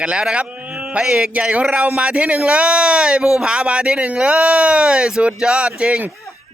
กันแล้วนะครับพระเอกใหญ่ของเรามาที่หนึ่งเลยภูผามาที่หนึ่งเลย สุดยอดจริง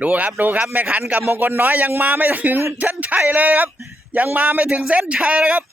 ดูครับดูครับแม่ขันกับมงคลน้อยยังมาไม่ถึงเส้นชัยเลยครับ ยังมาไม่ถึงเส้นชัยเลยครับ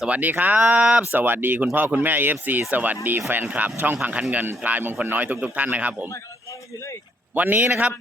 สวัสดีครับ สวัสดีคุณพ่อคุณแม่เอฟซีสวัสดีแฟนคลับ ช่องพังคันเงิน พลายมงคลน้อยทุกๆท่านนะครับผม วันนี้นะครับ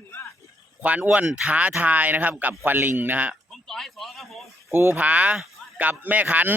ควานอ้วนท้าทายนะครับ กับควานลิงนะฮะผมต่อให้สองครับผมภูผากับแม่ขัน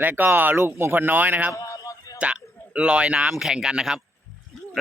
และก็ลูกมงคลน้อยนะครับ จะลอยน้ำแข่งกันนะครับ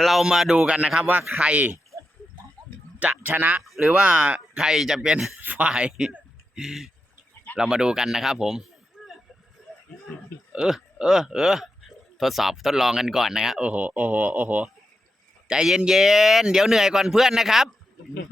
เรามาดูกันนะครับว่าใครจะชนะหรือว่าใครจะเป็นฝ่าย เรามาดูกันนะครับผม เออเออเออทดสอบทดลองกันก่อนนะครับโอ้โหโอ้โหโอ้โหใจเย็นๆเดี๋ยวเหนื่อยก่อนเพื่อนนะครับ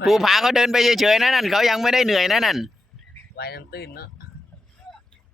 ภูผาเขาเดินไปเฉยๆนะนั่นเขายังไม่ได้เหนื่อยนะนั่นไว้น้ำตื้นเนาะ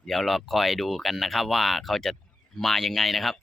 เดี๋ยวเราคอยดูกันนะครับ ว่าเขาจะมายังไงนะครับ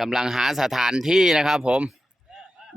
กำลังหาสถานที่นะครับ ผม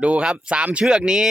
ดูครับสามเชือกนี้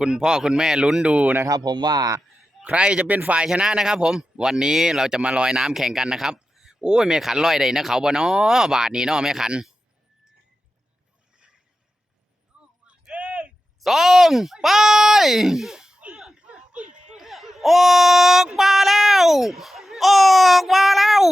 คุณพ่อคุณแม่ลุ้นดูนะครับ ผมว่า ใครจะเป็นฝ่ายชนะนะครับผม วันนี้เราจะมาลอยน้ำแข่งกันนะครับโอ้ยแม่ขันลอยได้นะเขาบ่เนาะบาทนี้เนาะแม่ขันสองไป ออกมาแล้ว ออกมาแล้ว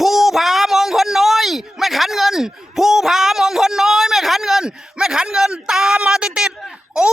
ผู้ผามองคนน้อยแม่ขันเงิน ผู้ผามองคนน้อยแม่ขันเงินแม่ขันเงินตามมาติดติดๆโอ้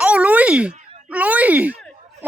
เอาลุย ลุย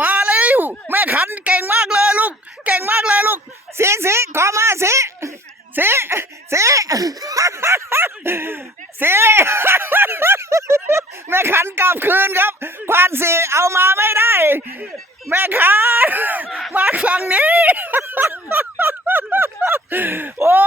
มาแล้วแม่ขันเก่งมากเลยลูก เก่งมากเลยลูกสีสีขอมาสีสีสี สี แม่ขันกลับคืนครับผ่านสีเอามาไม่ได้ แม่ขันมาฝั่งนี้ โอ้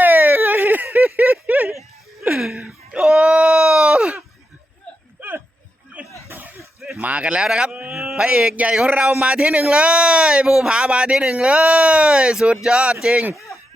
ย โอ้ มากันแล้วนะครับ พระเอกใหญ่ของเรามาที่หนึ่งเลยภูผามาที่หนึ่งเลย สุดยอดจริง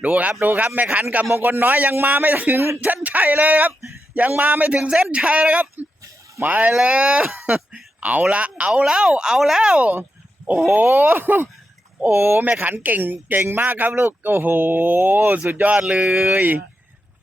ดูครับดูครับแม่ขันกับมงคลน้อยยังมาไม่ถึงเส้นชัยเลยครับ ยังมาไม่ถึงเส้นชัยเลยครับมาเลยเอาละเอาแล้วเอาแล้ว โอ้โหโอ้แม่ขันเก่งเก่งมากครับลูกโอ้โห สุดยอดเลย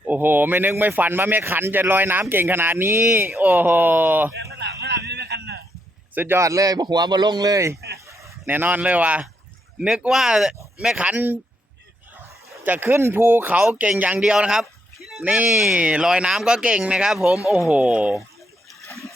โอ้โห ไม่นึกไม่ฝันว่าแม่ขันจะลอยน้ำเก่งขนาดนี้ โอ้โห สุดยอดเลยหัวมาลงเลย แน่นอนเลยว่ะนึกว่าแม่ขัน จะขึ้นภูเขาเก่งอย่างเดียวนะครับ นี่ลอยน้ำก็เก่งนะครับ ผมโอ้โห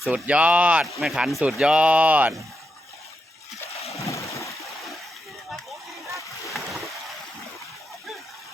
สุดยอดแม่ขันสุดยอด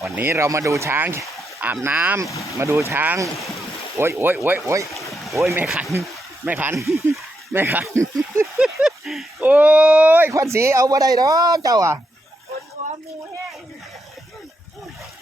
วันนี้เรามาดูช้างอาบน้ำมาดูช้าง โอ้ยโอ้ยโอ้ยโอ้ยโอ้ยแม่ขันแม่ขัน แม่ขัน โอ้ยควันสีเอาบ่ได้ดอกเจ้าอะ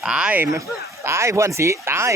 ตายตายควันสีตาย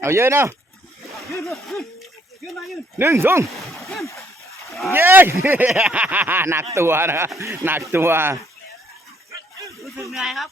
เอาเยอะเนาะหนึ่งสอง เย้หนักตัวนะหนักตัว รู้สึกเหนื่อยครับ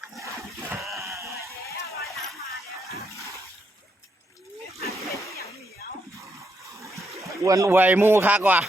อ้วนอวยหมูคักว่ะ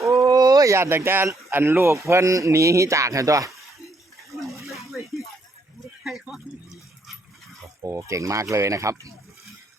โอ้ยอยากแต่จะอันลูกเพิ่นหนีหิจากเห็นตัวโอ้โหเก่งมากเลยนะครับ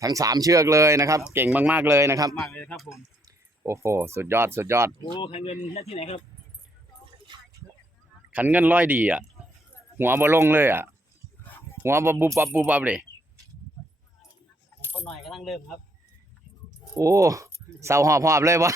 ทั้งสามเชือกเลยนะครับ เก่งมากๆเลยนะครับมากเลยครับผม โอ้โห สุดยอด สุดยอด โอ้คันเงินได้ที่ไหนครับ ขันเงินร้อยดีอะ หัวบ่ลงเลยอะ หัวบ่บุบปับบุบปับเลยคนหน่อยกำลังเริ่มครับ โอ้เศร้าหอบหอบเลยวะ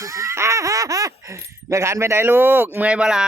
แม่ขันไปไหนลูก เมื่อยบลา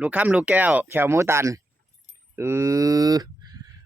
ลูกค่ำลูกแก้ว แขวหมูตันเออ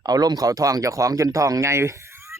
เอาล่มเขาทองเจ้าของจนทองไง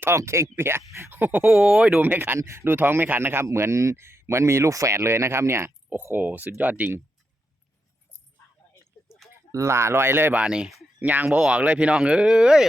ทองเข่งเปียโอ้โหดูแม่ขัน ดูท้องแม่ขันนะครับ เหมือนเหมือนมีลูกแฝดเลยนะครับ เนี่ย โอ้โห สุดยอดจริง หล่าลอยเลยบานี้ยางบ่ออกเลยพี่น้องเอ้ย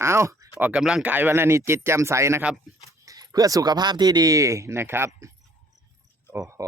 เอาออกกำลังกายวันนิดจิตแจ่มใสนะครับ เพื่อสุขภาพที่ดีนะครับ โอ้โห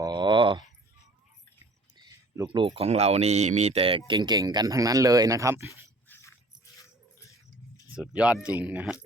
ลูกๆของเรานี่มีแต่เก่งๆกันทั้งนั้นเลยนะครับ สุดยอดจริงนะฮะ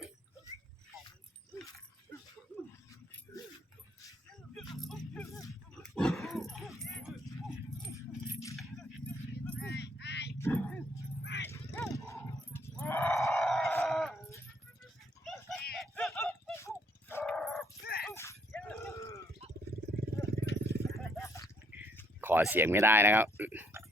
ขอเสียงไม่ได้นะครับ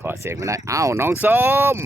ขอเสียงไม่ได้อ้าวน้องส้ม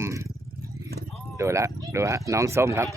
ดูแล้วดูฮะน้องส้มครับ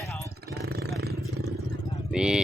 นี่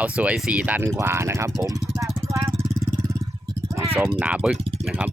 าวสวยสี่ตันกว่านะครับผมน้องส้มหนาบึกนะครับ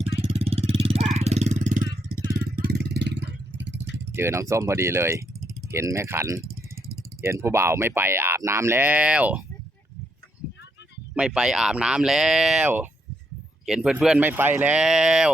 เจอน้องส้มพอดีเลย เห็นแม่ขัน เห็นผู้บ่าวไม่ไปอาบน้ำแล้ว ไม่ไปอาบน้ำแล้ว เห็นเพื่อนๆไม่ไปแล้ว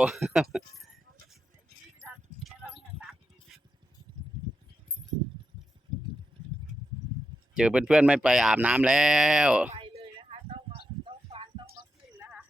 เจอเพื่อนๆไม่ไปอาบน้ำแล้วไปเลยนะคะต้องมาต้องควานต้องมาขึ้นนะคะ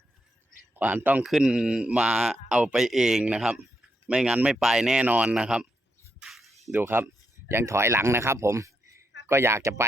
ขวานต้องขึ้นมาเอาไปเองนะครับ ไม่งั้นไม่ไปแน่นอนนะครับ ดูครับ ยังถอยหลังนะครับ ผม ก็อยากจะไป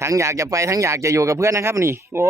ทั้งอยากจะไปทั้งอยากจะอยู่กับเพื่อนนะครับ นี่ โอ้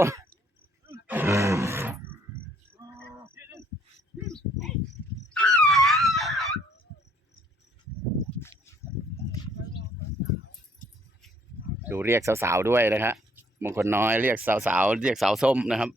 ดูเรียกสาวๆด้วยนะครับบางคนน้อยเรียกสาวๆเรียกสาวส้มนะครับ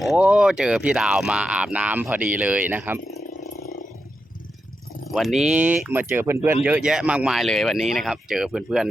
โอ้ เจอพี่ดาวมาอาบน้ำพอดีเลยนะครับ วันนี้มาเจอเพื่อนๆเยอะแยะมากมายเลยวันนี้นะครับ เจอเพื่อน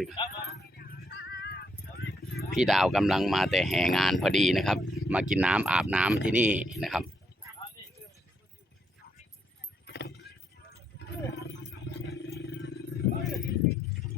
ๆพี่ดาวกำลังมาแต่แห่งานพอดีนะครับ มากินน้ำอาบน้ำที่นี่นะครับ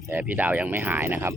แต่พี่ดาวยังไม่หายนะครับ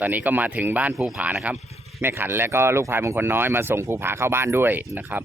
ตอนนี้ก็มาถึงบ้านภูผานะครับ แม่ขันและก็ลูกพายมงคลน้อยมาส่งภูผาเข้าบ้านด้วยนะครับ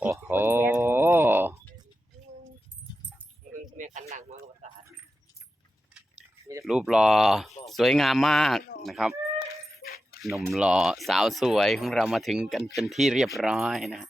โอ้โหรูปหล่อสวยงามมากนะครับหนุ่มหล่อสาวสวยของเรามาถึงกันเป็นที่เรียบร้อยนะ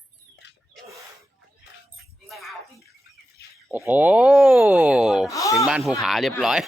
โอ้โห ถึงบ้านภูผาเรียบร้อย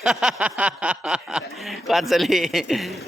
กวนสลี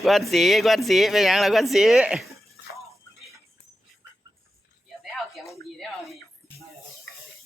กวนสีกวนสีเป็นยังไงกวนสีเดี๋ยวแล้วเสียงมันดีแล้วนี่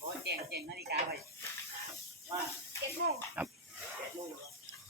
โอ้เจ๋งเจ๋งนาฬิกาไป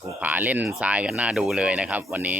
ภูผาเล่นทรายกันน่าดูเลยนะครับ วันนี้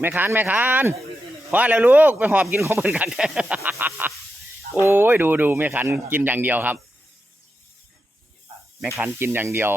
แม่คานแม่คานพอแล้วลูกไปหอบกินของเพิ่นกันโอ้ยดูดูแม่ขันกินอย่างเดียวครับ แม่ขันกินอย่างเดียว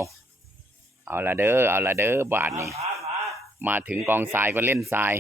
เอาละเด้อเอาละเด้อบาทนี่มาถึงกองทรายก็เล่นทราย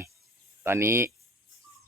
ตอนนี้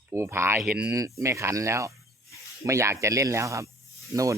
ภูผาเห็นแม่ขันแล้ว ไม่อยากจะเล่นแล้วครับ นู่น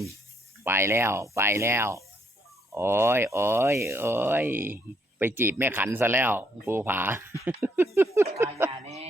ไปแล้วไปแล้วโอ้ยโอ้ยโอ้ยไปจีบแม่ขันซะแล้วภูผาอย่าแน่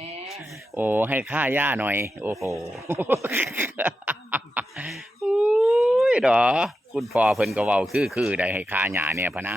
โอ้ให้ค่าย่าหน่อย โอ้โหอุ้ยดอคุณพ่อเพิ่นก็เว้าคือคือได้ให้ค่าหญ้าเนี่ยพะนะ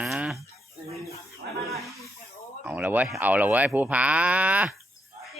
เอาละเว้ย เอาละเว้ยผู้พา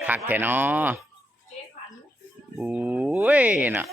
คักแท้นาะบุ้ยเนาะ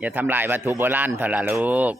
อย่าทำลายวัตถุโบราณเถอะล่ะลูก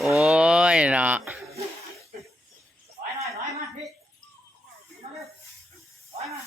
โอ้ยเนาะ ถอยหน่อยถอยมาพี่ถอยมา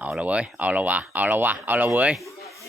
เอาละเว้ย เอาละวะ เอาละวะ เอาละเว้ย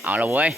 เอาละเว้ย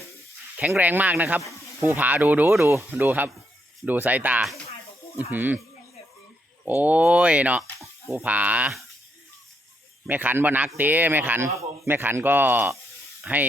แข็งแรงมากนะครับ ภูผาดูดูดูดูครับ ดูสายตา อือหือโอ้ยเนาะ ภูผา แม่ขันบ่นักเต้แม่ขัน แม่ขันก็ให้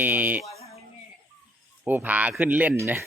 ผู้ผาขึ้นเล่นนะ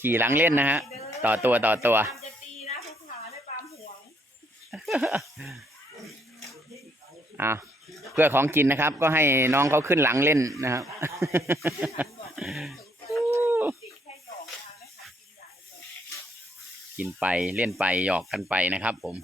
ขี่หลังเล่นนะฮะ ต่อตัวต่อตัวปาล์มจะตีนะผู้ขาไม่ปาล์มห่วง อะเพื่อของกินนะครับ ก็ให้น้องเขาขึ้นหลังเล่นนะครับ กินไปเล่นไปหยอกกันไปนะครับ ผม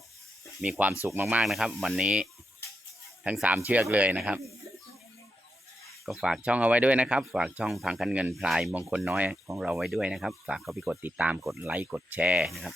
มีความสุขมากๆนะครับ วันนี้ทั้งสามเชือกเลยนะครับ ก็ฝากช่องเอาไว้ด้วยนะครับ ฝากช่องพังคันเงินพลายมงคลน้อยของเราไว้ด้วยนะครับ ฝากเข้าไปกดติดตามกดไลค์กดแชร์นะครับ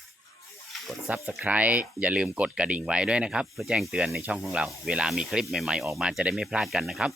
กด Subscribe อย่าลืมกดกระดิ่งไว้ด้วยนะครับ เพื่อแจ้งเตือนในช่องของเรา เวลามีคลิปใหม่ๆ ออกมาจะได้ไม่พลาดกันนะครับ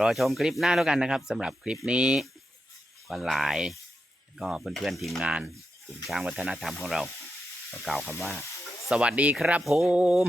รอชมคลิปหน้าแล้วกันนะครับสำหรับคลิปนี้คนหลาย ก็เพื่อนๆทีมงานกลุ่มช้างวัฒนธรรมของเราก็กล่าวคำว่า สวัสดีครับผม